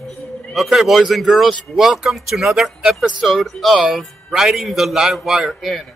Okay, boys and girls, welcome to another episode of Riding the LiveWire In.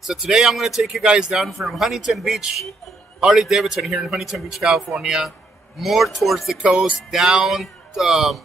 So today I'm going to take you guys down from Huntington Beach, Harley Davidson here in Huntington Beach, California, more towards the coast, down um,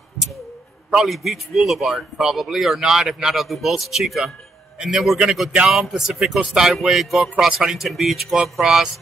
probably Beach Boulevard, probably, or not. If not, I'll do Bolsa Chica. And then we're going to go down Pacific Coast Highway, go across Huntington Beach, go across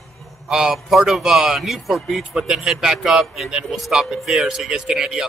uh, part of uh, Newport Beach, but then head back up, and then we'll stop it there so you guys get an idea.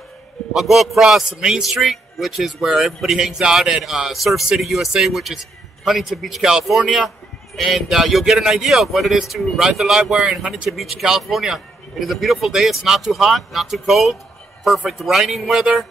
I'll go across Main Street, which is where everybody hangs out at uh, Surf City, USA, which is Huntington Beach, California, and uh, you'll get an idea of what it is to ride the LiveWire in Huntington Beach, California. It is a beautiful day. It's not too hot, not too cold, perfect riding weather.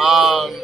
Um,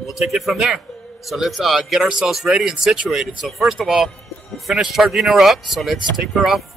we'll take it from there. So let's uh, get ourselves ready and situated. So first of all, we finished charging her up. So let's take her off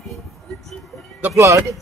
the plug.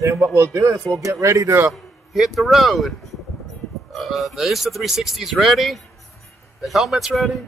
Then what we'll do is we'll get ready to hit the road. Uh, the Insta360 is ready. The helmet's ready.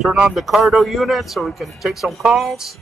Turn on the Cardo unit so we can take some calls.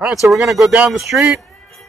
All right, so we're going to go down the street.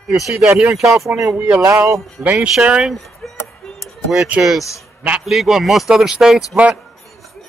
You'll see that here in California, we allow lane sharing, which is not legal in most other states, but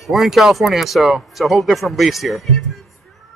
we're in California, so it's a whole different beast here.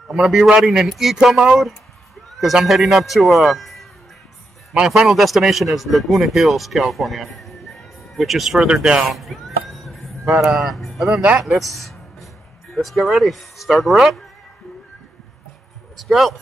I'm going to be riding in eco mode because I'm heading up to uh, my final destination is Laguna Hills, California, which is further down. But uh, other than that, let's let's get ready. Start her up. Let's go.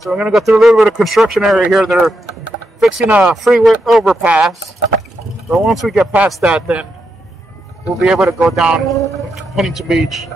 So I'm going to go through a little bit of construction area here. They're fixing a freeway overpass. But once we get past that, then we'll be able to go down Huntington Beach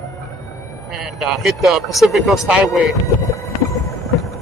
and uh, hit the Pacific Coast Highway.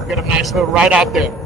Get a nice little ride out there.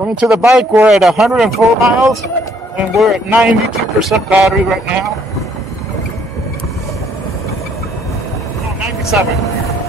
Going to the bike, we're at 104 miles and we're at 92% battery right now. No, 97.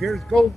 Here's Gold.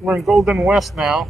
We're in Golden West now.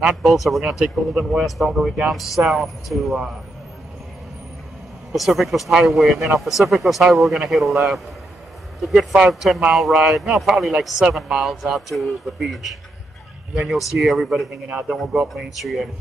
Not Bolsa. We're going to take Golden West all the way down south to uh, Pacific Coast Highway, and then on Pacific Coast Highway, we're going to hit a left. It's a good five, ten mile ride. No, probably like seven miles out to the beach. And then you'll see everybody hanging out. Then we'll go up Main Street and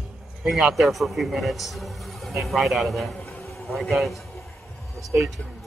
hang out there for a few minutes, and then ride out of there. All right, guys. Stay tuned.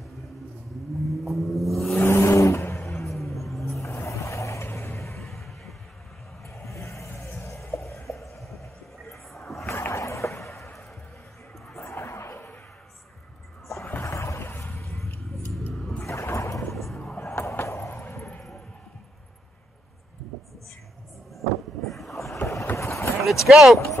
Let's go.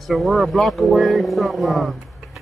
So we're a block away from uh,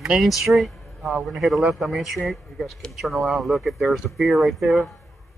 Main Street. Uh, we're gonna hit a left on Main Street. You guys can turn around and look at there's the pier right there.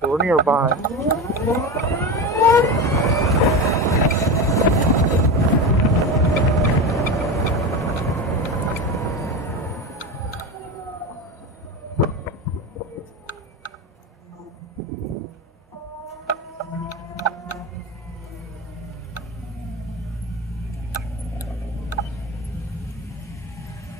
So we're nearby.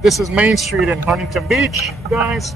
This is Main Street in Huntington Beach, guys.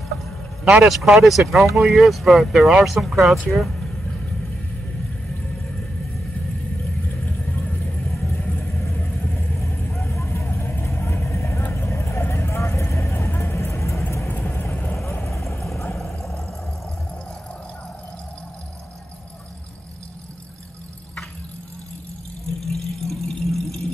Not as crowded as it normally is, but there are some crowds here.